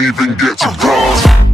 even get to cross.